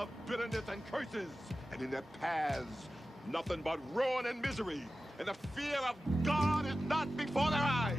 of bitterness and curses. And in their paths, nothing but ruin and misery. And the fear of God is not before their eyes.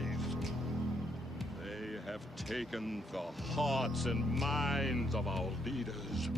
They have taken the hearts and minds of our leaders.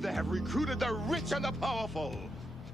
They have recruited the rich and the powerful.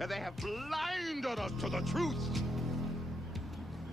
And they have blinded us to the truth.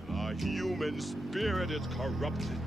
And our human spirit is corrupted.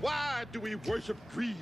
Why do we worship greed?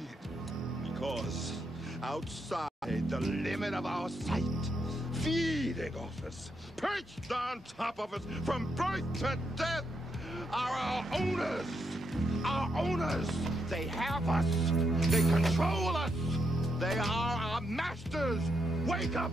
Because outside the limit of our sight, feeding off us, perched on top of us from birth to death, are our owners. Our owners. They have us. They control us. They are our masters. Wake up.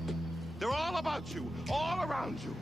They're all about you, all around you.